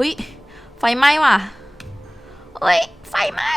เฮ้ย ไฟไหม้ว่ะเฮ้ย ไฟไหม้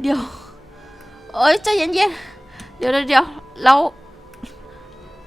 เดี๋ยว เอ้ยใจเย็นๆเดี๋ยวเดี๋ยวเดี๋ยวแล้ว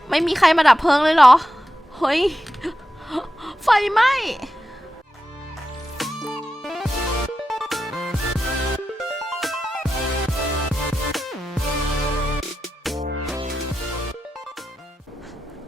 ไม่มีใครมาดับเพลิงเลยเหรอ เฮ้ย ไฟไหม้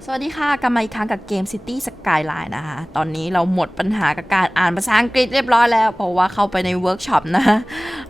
สวัสดีค่ะกลับมาอีกครั้งกับเกม City Skyline นะคะ ตอนนี้เราหมดปัญหากับการอ่านภาษาอังกฤษเรียบร้อยแล้ว เพราะว่าเข้าไปในเวิร์กช็อปนะ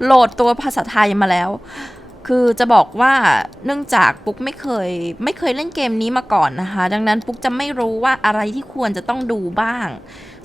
โหลดตัวภาษาไทยมาแล้ว คือจะบอกว่าเนื่องจากปุ๊กไม่เคย ไม่เคยเล่นเกมนี้มาก่อนนะคะ ดังนั้นปุ๊กจะไม่รู้ว่าอะไรที่ควรจะต้องดูบ้าง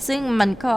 ซึ่งมันก็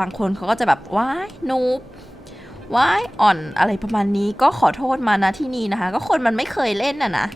บางคนเขาก็จะแบบว้ายนูบว้ายอ่อนอะไรประมาณนี้ก็ขอโทษมานะที่นี่นะคะ ก็คนมันไม่เคยเล่นน่ะนะ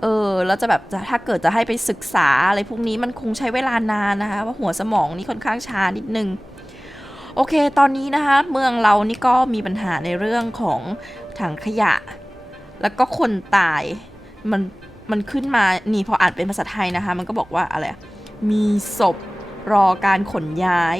เออแล้วจะแบบถ้าเกิดจะให้ไปศึกษาอะไรพวกนี้มันคงใช้เวลานานนะคะ ว่าหัวสมองนี่ค่อนข้างช้านิดนึง โอเค ตอนนี้นะคะ เมืองเรานี่ก็มีปัญหาในเรื่องของถังขยะ แล้วก็คนตายมันมันขึ้นมานี่พออ่านเป็นภาษาไทยนะคะ มันก็บอกว่าอะไรมีศพรอการขนย้าย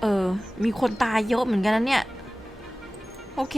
เออ มีคนตายเยอะเหมือนกันนะเนี่ย โอเค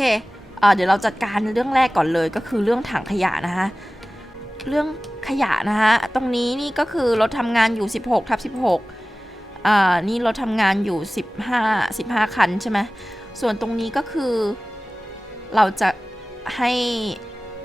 เดี๋ยวเราจัดการเรื่องแรกก่อนเลยก็คือเรื่องถังขยะนะคะเรื่องขยะนะคะตรงนี้นี่ก็คือรถทำงานอยู่ 16ทับ16อ่านี่รถทำงานอยู่ 15 15 คันใช่ไหมส่วนตรงนี้ก็คือเราจะให้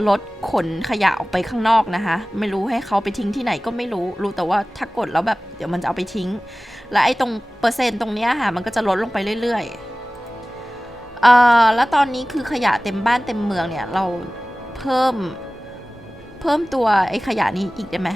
รถขนขยะออกไปข้างนอกนะคะ ไม่รู้ให้เขาไปทิ้งที่ไหนก็ไม่รู้ รู้แต่ว่าถ้ากดแล้วแบบเดี๋ยวมันจะเอาไปทิ้ง และไอ้ตรงเปอร์เซ็นต์ตรงนี้ค่ะ มันก็จะลดลงไปเรื่อยๆ เอ่อแล้วตอนนี้คือขยะเต็มบ้านเต็มเมืองเนี่ย เราเพิ่มเพิ่มตัวไอ้ขยะนี้อีกได้ไหม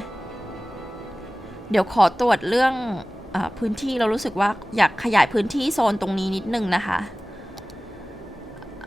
เดี๋ยวขอตรวจเรื่องอพื้นที่เรารู้สึกว่าอยากขยายพื้นที่โซนตรงนี้นิดนึงนะคะ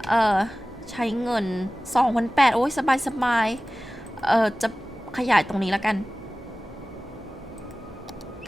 เอ่อใช้เงิน2,800โอ้ยสบายสบายเอ่อจะขยายตรงนี้แล้วกัน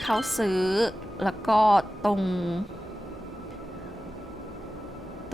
เขาซื้อแล้วก็ตรง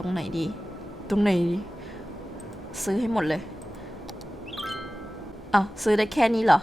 ตรงไหนดี ตรงไหนดีซื้อให้หมดเลยอ้าวซื้อได้แค่นี้เหรอ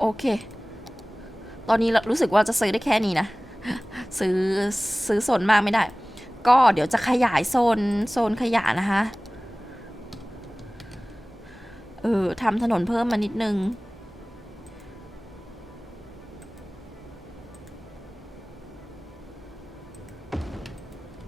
โอเค ตอนนี้เรารู้สึกว่าจะซื้อได้แค่นี้นะ ซื้อซื้อโซนมากไม่ได้ ก็เดี๋ยวจะขยายโซนโซนขยะนะคะ เออทำถนนเพิ่มมานิดนึง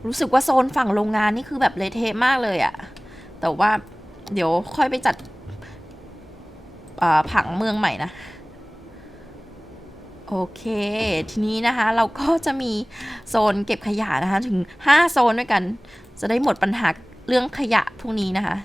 รู้สึกว่าโซนฝั่งโรงงานนี่คือแบบเละเทะมากเลยอะแต่ว่าเดี๋ยวค่อยไปจัดผังเมืองใหม่นะ โอเค ทีนี้นะคะเราก็จะมีโซนเก็บขยะนะคะ ถึง 5 โซนด้วยกัน จะได้หมดปัญหาเรื่องขยะพวกนี้นะคะ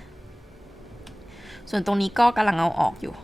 ส่วนตรงนี้ก็กำลังเอาออกอยู่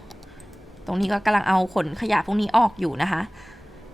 ตรงนี้ก็กำลังเอาขนขยะพวกนี้ออกอยู่นะคะ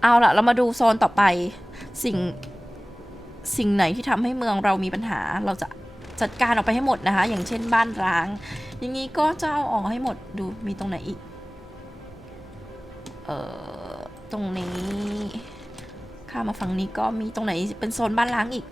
เอาละเรามาดูโซนต่อไปสิ่ง สิ่งไหนที่ทำให้เมืองเรามีปัญหาเราจะจัดการออกไปให้หมดนะคะ อย่างเช่นบ้านร้าง อย่างนี้ก็จะเอาออกให้หมดดูมีตรงไหนอีก เอ่อ ตรงนี้ข้ามาฝั่งนี้ก็มีตรงไหนเป็นโซนบ้านร้างอีก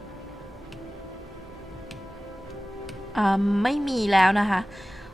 อ่าไม่มีแล้วนะคะ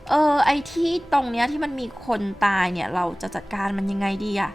เออไอที่ตรงเนี้ยที่มันมีคนตายเนี่ย เราจะจัดการมันยังไงดีอะ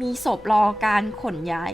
มีศพรอการขนย้าย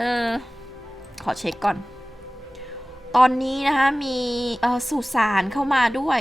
ออขอเช็คก่อน ตอนนี้นะคะมีสุสานเข้ามาด้วย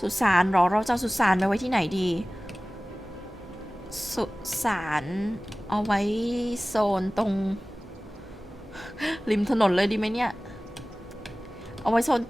สุสานหรอเราจะสุสานไปไว้ที่ไหนดี สุสานเอาไว้โซนตรง ริมถนนเลยดีไหมเนี่ย เอาไว้โซน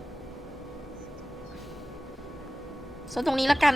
โซนตรงนี้ละกัน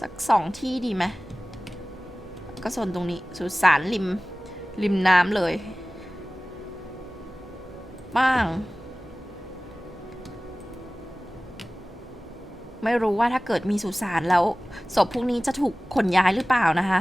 สักสองที่ดีไหม ก็โซนตรงนี้ สุสานริม ริมน้ำเลยบ้าง ไม่รู้ว่าถ้าเกิดมีสุสานแล้วศพพวกนี้จะถูกขนย้ายหรือเปล่านะคะ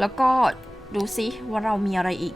แล้วก็ดูซิว่าเรามีอะไรอีก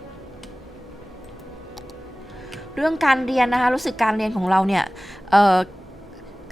เรื่องการเรียนนะคะ รู้สึกการเรียนของเราเนี่ย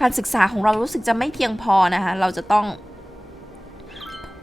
การศึกษาของเรารู้สึกจะไม่เพียงพอนะคะ เราจะต้อง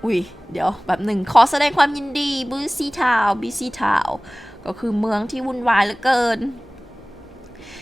อุ้ยเดี๋ยวแบบหนึ่งขอแสดงความยินดีบูซี่ทาวบีซี่ทาวก็คือเมืองที่วุ่นวายเหลือเกิน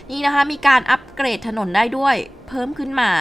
นี่นะคะมีการอัปเกรดถนนได้ด้วย เพิ่มขึ้นมา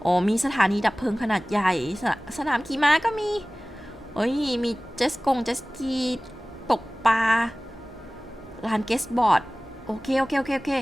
โอ้มีสถานีดับเพลิงขนาดใหญ่สนสนามขี่ม้าก็มีเอ้ยมีเจสกงเจสกีตกปลาลานเกสบอร์ดโอเคโอเคโอเคโอเค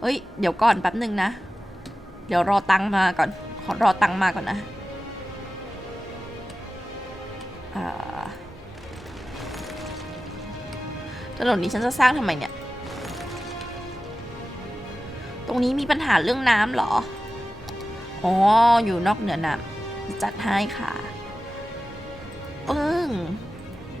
เอ้ยเดี๋ยวก่อนแป๊บหนึ่งนะ เดี๋ยวรอตังมาก่อน ขอรอตังมาก่อนนะ ถนนนี้ฉันจะสร้างทำไมเนี่ย ตรงนี้มีปัญหาเรื่องน้ำเหรอ อ๋อ อยู่นอกเหนือน้ำจัดให้ค่ะปึ้ง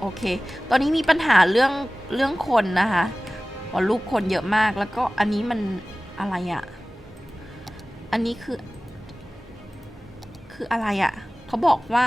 โอเค ตอนนี้มีปัญหาเรื่องเรื่องคนนะคะว่าลูกคนเยอะมาก แล้วก็อันนี้มันอะไรอะ่ะ อันนี้คือ คืออะไรอะ่ะ เขาบอกว่า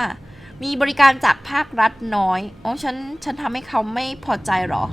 มีบริการจากภาครัฐน้อยอ๋อฉันฉันทำให้เขาไม่พอใจหรอ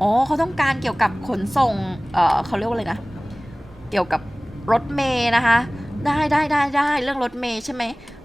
อ๋อเขาต้องการเกี่ยวกับขนส่ง เออเขาเรียกว่าอะไรนะ เกี่ยวกับรถเมย์นะคะ ได้ได้ได้ได้เรื่องรถเมย์ใช่ไหม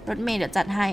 รถเมย์เดี๋ยวจัดให้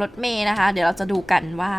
รถเมย์นะคะ เดี๋ยวเราจะดูกันว่า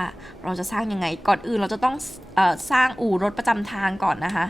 เราจะสร้างยังไง ก่อนอื่นเราจะต้องออสร้างอู่รถประจำทางก่อนนะคะ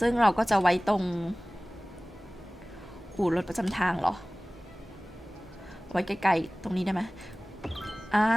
ซึ่งเราก็จะไว้ตรง อู่รถประจำทางเหรอ ไว้ไกลๆ ตรงนี้ได้ไหมอ่า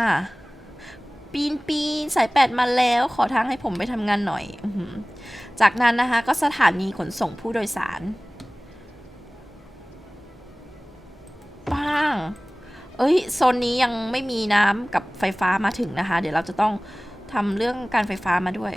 ปีนปีนสายแปดมาแล้ว ขอทางให้ผมไปทำงานหน่อยอจากนั้นนะคะ ก็สถานีขนส่งผู้โดยสารป้าง เอ้ย โซนนี้ยังไม่มีน้ำกับไฟฟ้ามาถึงนะคะ เดี๋ยวเราจะต้องทำเรื่องการไฟฟ้ามาด้วย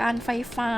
การไฟฟ้า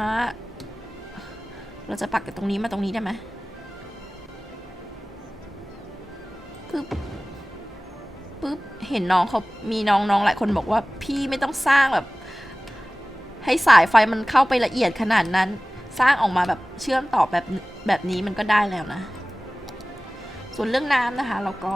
เราจะปักกับตรงนี้มาตรงนี้ได้ไหม เห็นน้องเขามีน้องน้องหลายคนบอกว่าพี่ไม่ต้องสร้างแบบ ให้สายไฟมันเข้าไปละเอียดขนาดนั้น สร้างออกมาแบบเชื่อมต่อแบบแบบนี้มันก็ได้แล้วนะ ส่วนเรื่องน้ำนะคะ เราก็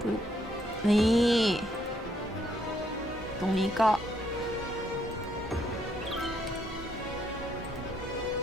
ปึ๊บนี่ ตรงนี้ก็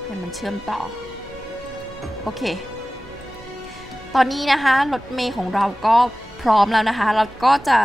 ให้มันเชื่อมต่อ โอเค ตอนนี้นะคะรถเมย์ของเราก็พร้อมแล้วนะคะ เราก็จะ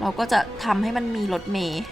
เราก็จะทำให้มันมีรถเมย์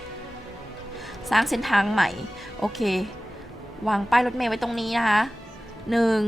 สร้างเส้นทางใหม่ โอเค วางป้ายรถเมย์ไว้ตรงนี้นะคะหนึ่ง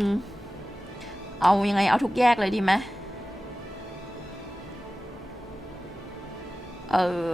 เอายังไงเอาทุกแยกเลยดีไหมเออ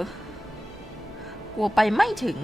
กลัวไปไม่ถึง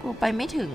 กลัวไปไม่ถึง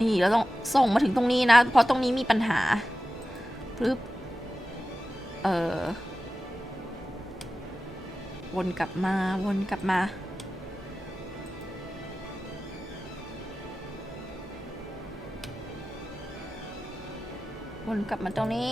นี่เราต้องส่งมาถึงตรงนี้นะ เพราะตรงนี้มีปัญหาปึ๊บเออวนกลับมาวนกลับมาวนกลับมาตรงนี้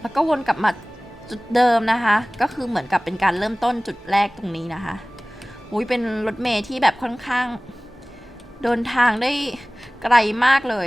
แล้วก็วนกลับมา จุดเดิมนะคะ ก็คือเหมือนกับเป็นการเริ่มต้นจุดแรกตรงนี้นะคะอุ้ยเป็นรถเมย์ที่แบบค่อนข้างเดินทางได้ไกลมากเลย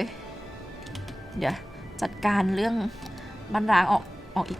เดี๋ยวจัดการเรื่องบันรางออกออกอีก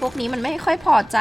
พวกนี้มันไม่ค่อยพอใจ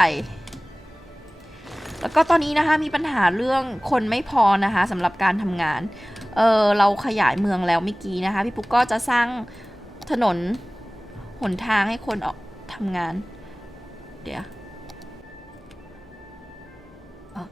แล้วก็ตอนนี้นะคะมีปัญหาเรื่องคนไม่พอนะคะสำหรับการทำงาน เออเราขยายเมืองแล้วเมื่อกี้นะคะ พี่ปุ๊กก็จะสร้างถนนหนทางให้คนออกทำงาน เดี๋ยวอ๋อ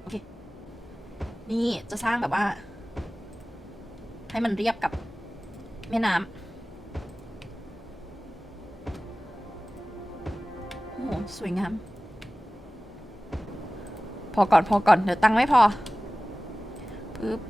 โอเค นี่จะสร้างแบบว่า ให้มันเรียบกับแม่น้ำโอ้โหสวยงาม พอก่อนพอก่อน เดี๋ยวตังไม่พอปึ๊บ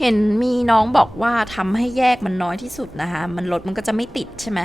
เห็นมีน้องบอกว่าทำให้แยกมันน้อยที่สุดนะคะ มันรถมันก็จะไม่ติดใช่ไหม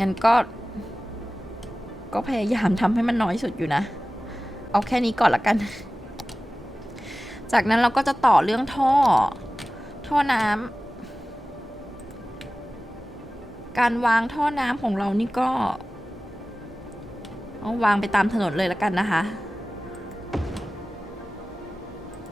งั้นก็ ก็พยายามทำให้มันน้อยที่สุดอยู่นะ เอาแค่นี้ก่อนละกัน จากนั้นเราก็จะต่อเรื่องท่อ ท่อน้ำ การวางท่อน้ำของเรานี่ก็เอาวางไปตามถนนเลยละกันนะคะ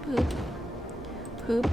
ปฮึบฮึบ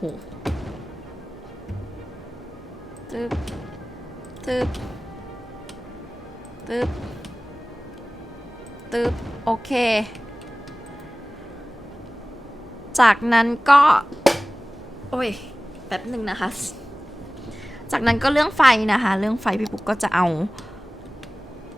หตึบตึบตึบตึบโอเค จากนั้นก็ โอ้ย แป๊บหนึ่งนะคะ จากนั้นก็เรื่องไฟนะคะ เรื่องไฟพี่ปุ๊กก็จะเอา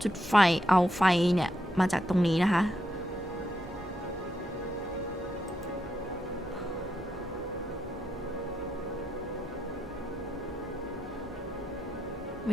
จุดไฟเอาไฟเนี่ย มาจากตรงนี้นะคะ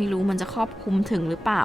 ไม่รู้มันจะครอบคลุมถึงหรือเปล่า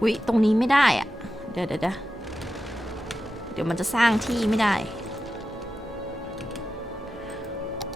อุ๊ย ตรงนี้ไม่ได้อะเดี๋ยวเดี๋ยวเดี๋ยวเดี๋ยวมันจะสร้างที่ไม่ได้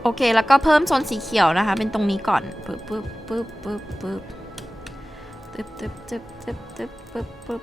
โอเค แล้วก็เพิ่มโซนสีเขียวนะคะ เป็นตรงนี้ก่อนปึ๊บปึ๊บปึ๊บปึ๊บปึ๊บ ตึบตึบตึบตึบตึบปึ๊บปึ๊บ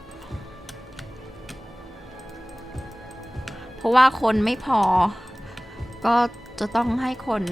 เพราะว่าคนไม่พอ ก็จะต้องให้คน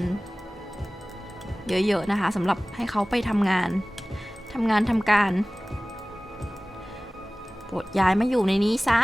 เยอะๆนะคะสำหรับให้เขาไปทำงานทำงานทำการ โปรดย้ายมาอยู่ในนี้ซะ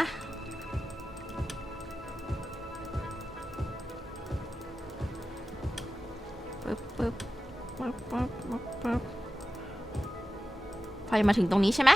มาถึงตรงนี้ใช่ไหม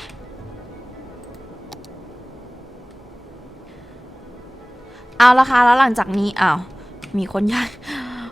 เอาละค่ะแล้วหลังจากนี้อ้าวมีคนย้าย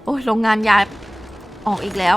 โอ้ยโรงงานย้ายออกอีกแล้ว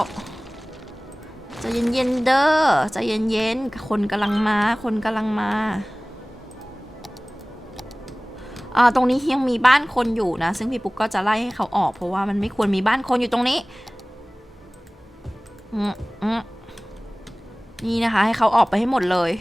จะเย็นๆเด้อจะเย็นๆคนกำลังมาคนกำลังมาอ่าตรงนี้ยังมีบ้านคนอยู่นะ ซึ่งพี่ปุ๊กก็จะไล่ให้เขาออก เพราะว่ามันไม่ควรมีบ้านคนอยู่ตรงนี้อืมอืม นี่นะคะ ให้เขาออกไปให้หมดเลย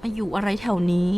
มาอยู่อะไรแถวนี้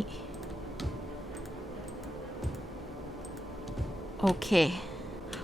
โอเค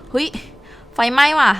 เฮ้ย ไฟไหม้ว่ะ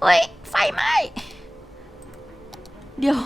เฮ้ย ไฟไหม้ เดี๋ยว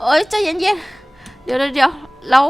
เอ้ยใจเย็นๆเดี๋ยวเดี๋ยวเดี๋ยวแล้ว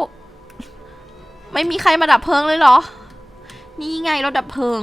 ไม่มีใครมาดับเพลิงเลยเหรอ นี่ไงเราดับเพลิง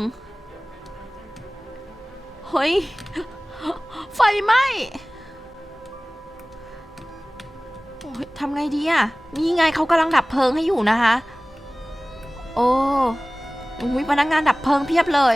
เฮ้ย ไฟไหม้โอ้ยทำไงดีอะนี่ไงเขากำลังดับเพลิงให้อยู่นะคะ โอ้อุ้ยพนักงานดับเพลิงเพียบเลย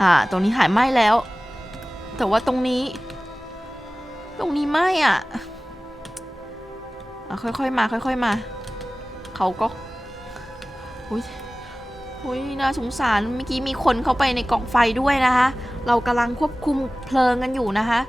อ่า ตรงนี้หายไหม้แล้ว แต่ว่าตรงนี้ ตรงนี้ไหม่อะอะค่อยๆมา ค่อยๆมา เขาก็อุ้ย อุ้ยน่าสงสารเมื่อกี้มีคนเข้าไปในกล่องไฟด้วยนะคะ เรากำลังควบคุมเพลิงกันอยู่นะคะ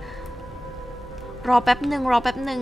รอแป๊บหนึ่งรอแป๊บหนึ่ง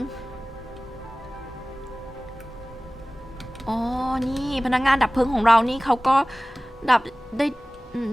อ๋อ นี่พนักงานดับเพลิงของเรานี่เขาก็ดับได้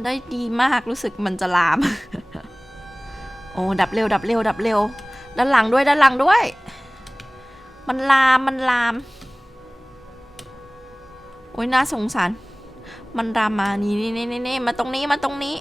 ได้ดีมากรู้สึกมันจะลาม โอ้ดับเร็ว ดับเร็ว ดับเร็ว ด้านหลังด้วยด้านหลังด้วย มันลามมันลาม โอ้ยน่าสงสาร มันลามานี่นี่นี่นี่มาตรงนี้มาตรงนี้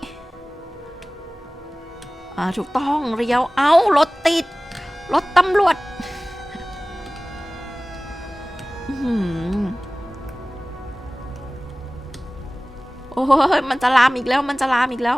อ่าถูกต้องเลี้ยวเอ้ารถติดรถตำรวจอื้อหือโอ้ยมันจะลามอีกแล้ว มันจะลามอีกแล้ว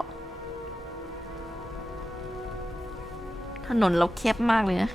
ถนนเราแคบมากเลยนะ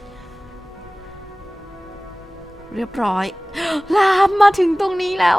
เรียบร้อย ลามมาถึงตรงนี้แล้ว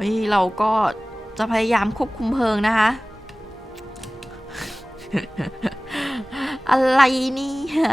เฮ้ยเราก็จะพยายามควบคุมเพลิงนะคะ อะไรเนี่ย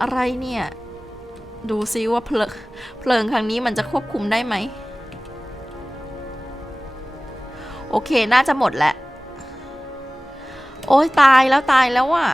อะไรเนี่ย ดูซิว่าเพลิงเพลิงครั้งนี้มันจะควบคุมได้ไหม โอเคน่าจะหมดแล้วโอ้ยตายแล้วตายแล้วอะ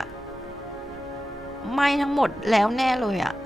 ไหม้ทั้งหมดแล้วแน่เลยอะใ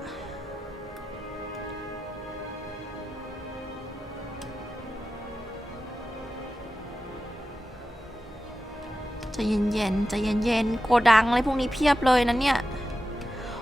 จะเย็นๆใจะเย็นๆโกดังอะไรพวกนี้เพียบเลยนะเนี่ย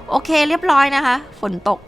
โอเคเรียบร้อยนะคะ ฝนตก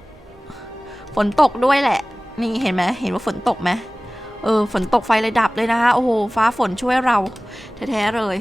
ฝนตกด้วยแหละ นี่เห็นไหมเห็นว่าฝนตกไหมเออฝนตกไฟเลยดับเลยนะคะโอ้โหฟ้าฝนช่วยเราแท้ๆเลย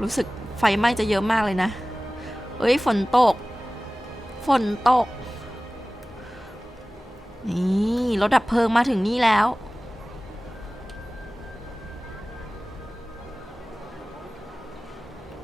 รู้สึกไฟไหม้จะเยอะมากเลยนะเอ้ยฝนตก ฝนตก นี่รถดับเพลิงมาถึงนี่แล้ว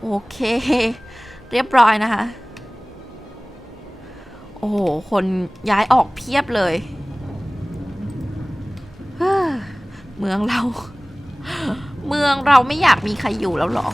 โอเค เรียบร้อยนะคะ โอ้โห คนย้ายออกเพียบเลย เมืองเรา เมืองเราไม่อยากมีใครอยู่แล้วหรอ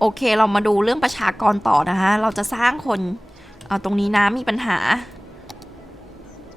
โอเค เรามาดูเรื่องประชากรต่อนะคะ เราจะสร้างคน เอาตรงนี้น้ำมีปัญหา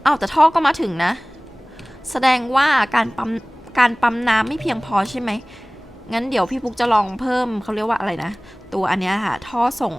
เอาแต่ท่อก็มาถึงนะ แสดงว่าการปั๊มการปั๊มน้ำไม่เพียงพอใช่ไหม งั้นเดี๋ยวพี่ปุ๊กจะลองเพิ่มเขาเรียกว่าอะไรนะ ตัวอันเนี้ยค่ะ ท่อส่ง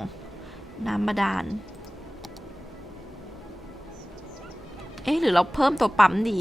น้ำบาดาล เอ๊ะ หรือเราเพิ่มตัวปั๊มดี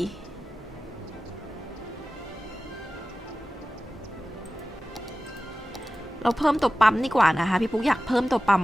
เราเพิ่มตัวปั๊มดีกว่านะคะ พี่ปุ๊กอยากเพิ่มตัวปั๊ม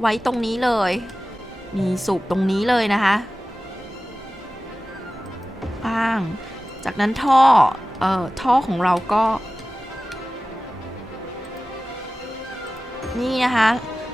ไว้ตรงนี้เลย มีสูบตรงนี้เลยนะคะ้าง จากนั้นท่อเอ่อท่อของเราก็ นี่นะคะ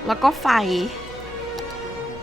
แล้วก็ไฟ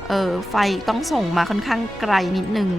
เออไฟต้องส่งมาค่อนข้างไกลนิดนึง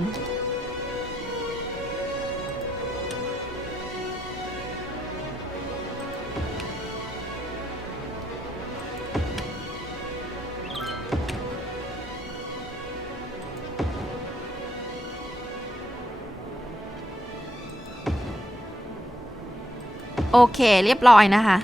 โอเคเรียบร้อยนะคะ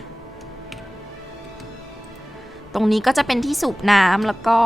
ตรงนี้ก็จะเป็นที่สูบน้ำแล้วก็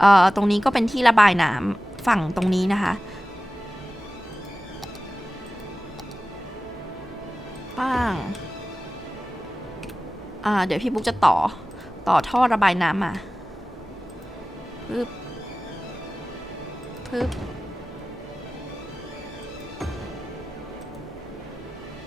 เอ่อตรงนี้ก็เป็นที่ระบายน้ำฝั่งตรงนี้นะคะป้างอ่าเดี๋ยวพี่บุ๊กจะต่อต่อท่อระบายน้ำมาปึ๊บปึ๊บ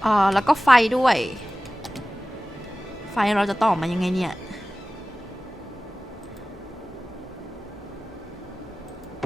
อ่าแล้วก็ไฟด้วย ไฟเราจะต่อมายังไงเนี่ย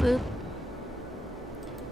ปึ๊บ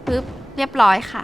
ปึ๊บเรียบร้อยค่ะ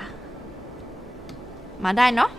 มาได้เนาะ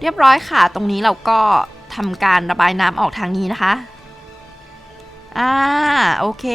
เรียบร้อยค่ะ ตรงนี้เราก็ทำการระบายน้ำออกทางนี้นะคะ อ่า โอเค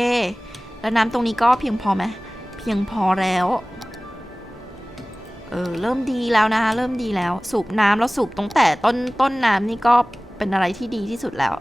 แล้วน้ำตรงนี้ก็เพียงพอไหม เพียงพอแล้ว อเริ่มดีแล้วนะคะเริ่มดีแล้ว สูบน้ำแล้วสูบตั้งแต่ต้นต้นน้ำนี่ก็เป็นอะไรที่ดีที่สุดแล้ว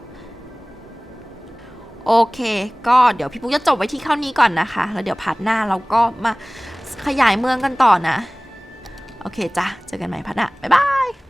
โอเค ก็เดี๋ยวพี่ปุ๊กจะจบไว้ที่เท่านี้ก่อนนะคะ แล้วเดี๋ยวพาร์ทหน้าเราก็มาขยายเมืองกันต่อนะ โอเคจ้ะเจอกันใหม่พาร์ทหน้าบ๊ายบาย